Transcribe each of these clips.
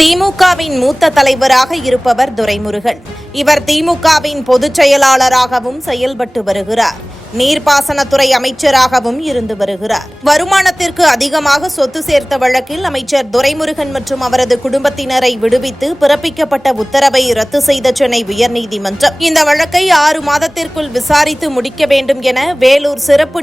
திமுகவின் மூத்த தலைவராக இருப்பவர் துரைமுருகன். இவர் திமுகவின் பொதுச் செயலாளராகவும் செயல்பட்டு வருகிறார். நீர்ப்பாசனத்துறை அமைச்சராகவும் இருந்து வருகிறார். வருமானத்திற்கு அதிகமாக சொத்து சேர்த்த வழக்கில் அமைச்சர் துரைமுருகன் மற்றும் அவரது குடும்பத்தினரை விடுவித்து பிறப்பிக்கப்பட்ட உத்தரவை ரத்து செய்த சென்னை உயர்நீதிமன்றம். இந்த வழக்கை ஆறு மாதத்திற்குள் விசாரித்து முடிக்க வேண்டும் என வேலூர் சிறப்பு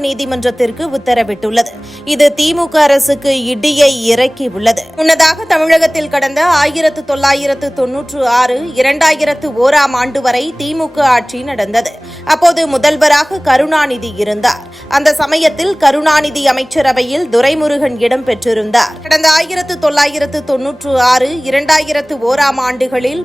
நீதிமன்றத்திற்கு உத்தரவிட்டுள்ளது. இது திமுக அரசுக்கு இடியை இறக்கியுள்ளது. முன்னதாக தமிழகத்தில் கடந்த ஆயிரத்து தொள்ளாயிரத்து தொன்னூற்று ஆறு இரண்டாயிரத்து ஓராம் ஆண்டு வரை திமுக ஆட்சி நடந்தது. அப்போது முதல்வராக கருணா கருணாநிதி இருந்தார். அந்த சமயத்தில் கருணாநிதி அமைச்சரவையில் துரைமுருகன் இடம் பெற்றிருந்தார். கடந்த ஆயிரத்து தொள்ளாயிரத்து தொன்னூற்று ஆறு இரண்டாயிரத்து ஓராம் ஆண்டுகளில்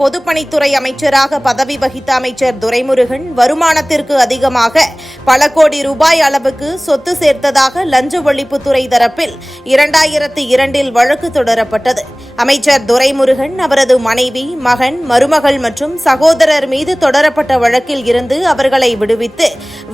பொதுப்பணித்துறை அமைச்சராக பதவி வகித்த அமைச்சர் துரைமுருகன் வருமானத்திற்கு அதிகமாக பல கோடி ரூபாய் அளவுக்கு சொத்து சேர்த்ததாக லஞ்ச ஒழிப்புத்துறை தரப்பில் இரண்டாயிரத்து இரண்டில் வழக்கு தொடரப்பட்டது. அமைச்சர் துரைமுருகன் அவரது மனைவி மகன் மருமகள் மற்றும் சகோதரர் மீது தொடரப்பட்ட வழக்கில் இருந்து அவர்களை விடுவித்து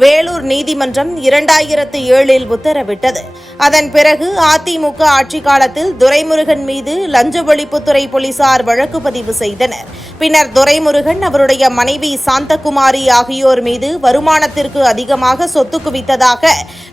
வேலூர் நீதிமன்றம் இரண்டாயிரத்து ஏழில் உத்தரவிட்டது. அதன் பிறகு அதிமுக ஆட்சி காலத்தில் துரைமுருகன் மீது லஞ்ச ஒழிப்புத்துறை போலீசார் வழக்கு பதிவு செய்தனர். பின்னர் துரைமுருகன் அவருடைய மனைவி சாந்தகுமாரி ஆகியோர் மீது வருமானத்திற்கு அதிகமாக சொத்து குவித்ததாக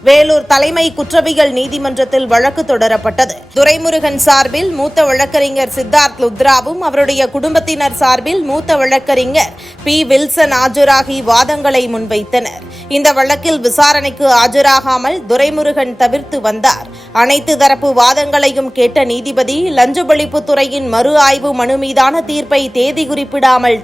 வேலூர் தலைமை குற்றவியல் நீதிமன்றத்தில் வழக்கு தொடரப்பட்டது. துரைமுருகன் சார்பில் மூத்த வழக்கறிஞர் சித்தார்த் லுத்ராவும் அவருடைய குடும்பத்தினர் சார்பில் மூத்த வழக்கறிஞர் பி வில்சன் ஆஜராகி வாதங்களை முன்வைத்தனர். இந்த வழக்கு வழக்கில் விசாரணைக்கு ஆஜராகாமல் துரைமுருகன் தவிர்த்து வந்தார். அனைத்து தரப்பு வாதங்களையும் கேட்ட நீதிபதி லஞ்ச ஒழிப்புத் துறையின் மறு ஆய்வு மனு மீதான தீர்ப்பை தேதி குறிப்பிடாமல்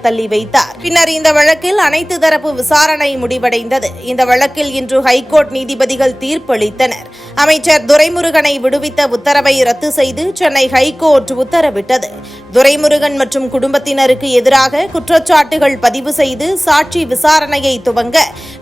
தள்ளி வைத்தார். பின்னர் இந்த வழக்கில் அனைத்து தரப்பு விசாரணை முடிவடைந்தது. இந்த வழக்கில் இன்று ஹைகோர்ட் நீதிபதிகள் தீர்ப்பளித்தனர். அமைச்சர் துரைமுருகனை விடுவித்த உத்தரவை ரத்து செய்து சென்னை ஹைகோர்ட் உத்தரவிட்டது. துரைமுருகன் மற்றும் குடும்பத்தினருக்கு எதிராக குற்றச்சாட்டுகள் பதிவு செய்து சாட்சி விசாரணையை துவங்க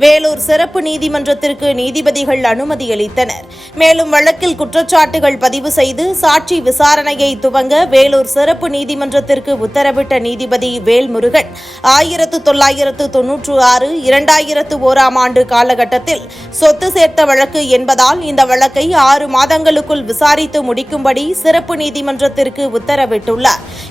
வேலூர் சிறப்பு நீதிமன்றத்திற்கு நீதிபதிகள் அனுமதி அளித்தனர். மேலும் வழக்கில் குற்றச்சாட்டுகள் பதிவு செய்து சாட்சி விசாரணையை துவங்க வேலூர் சிறப்பு நீதிமன்றத்திற்கு உத்தரவிட்ட நீதிபதி வேல்முருகன் ஆயிரத்து தொள்ளாயிரத்து தொன்னூற்று ஆறு இரண்டாயிரத்து ஓராம் ஆண்டு காலகட்டத்தில் சொத்து சேர்த்த வழக்கு என்பதால் இந்த வழக்கை ஆறு மாதங்களுக்குள் விசாரித்து முடிக்கும்படி சிறப்பு நீதிமன்றத்திற்கு உத்தரவிட்டுள்ளார்.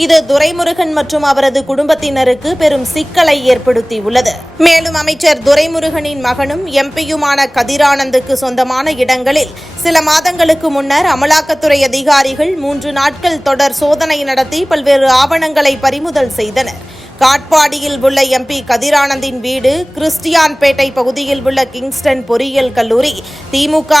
இது துரைமுருகன் மற்றும் அவரது குடும்பத்தினருக்கு பெரும் சிக்கலை ஏற்படுத்தியுள்ளது. மேலும் அமைச்சர் துரைமுருகனின் மகனும் எம்பியுமான கதிரானந்துக்கு சொந்தமான இடங்களில் சில மாதங்களுக்கு முன்னர் அமலாக்கத்துறை அதிகாரிகள் மூன்று நாட்கள் தொடர் சோதனை நடத்தி பல்வேறு ஆவணங்களை பறிமுதல் செய்தனர். காட்பாடியில் உள்ள எம்பி கதிரானந்தின் வீடு கிறிஸ்டியான்பேட்டை பகுதியில் உள்ள கிங்ஸ்டன் பொறியியல் கல்லூரி. திமுக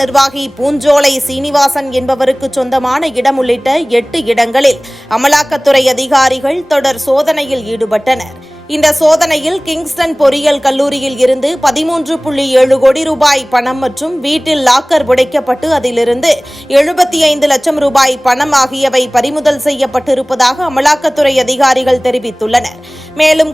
நிர்வாகி பூஞ்சோலை சீனிவாசன் என்பவருக்கு சொந்தமான இடம் உள்ளிட்ட எட்டு இடங்களில் அமலாக்கத்துறை அதிகாரிகள் தொடர் சோதனையில் ஈடுபட்டனர். இந்த சோதனையில் கிங்ஸ்டன் பொறியியல் கல்லூரியில் இருந்து பதிமூன்று புள்ளி ஏழு கோடி ரூபாய் பணம் மற்றும் வீட்டில் லாக்கர் உடைக்கப்பட்டு அதிலிருந்து எழுபத்தி ஐந்து லட்சம் ரூபாய் பணம் ஆகியவை பறிமுதல் செய்யப்பட்டிருப்பதாக அமலாக்கத்துறை அதிகாரிகள் தெரிவித்துள்ளனர். மேலும்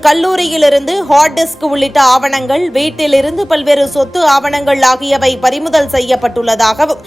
கல்லூரியிலிருந்து ஹார்ட் டிஸ்க் உள்ளிட்ட ஆவணங்கள் வீட்டிலிருந்து பல்வேறு சொத்து ஆவணங்கள் ஆகியவை பறிமுதல் செய்யப்பட்டுள்ளதாகவும்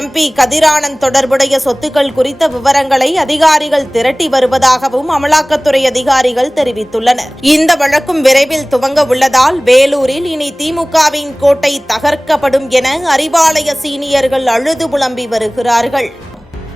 எம்பி கதிரானந்த் தொடர்புடைய சொத்துக்கள் குறித்த விவரங்களை அதிகாரிகள் திரட்டி வருவதாகவும் அமலாக்கத்துறை அதிகாரிகள் தெரிவித்துள்ளனர். இந்த வழக்கும் விரைவில் துவங்க உள்ளதால் வேலூரில் இனி திமுகவின் கோட்டை தகர்க்கப்படும் என அறிவாலய சீனியர்கள் அழுது புலம்பி வருகிறார்கள்.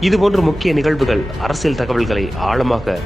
இதுபோன்ற முக்கிய நிகழ்வுகள் அரசியல் தகவல்களை ஆழமாக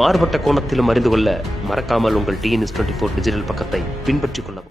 மாறுபட்ட கோணத்திலும் அறிந்து கொள்ள மறக்காமல் உங்கள் டிஎன்எஸ் டுவெண்ட்டி ஃபோர் டிஜிட்டல் பக்கத்தை பின்பற்றிக் கொள்ளவும்.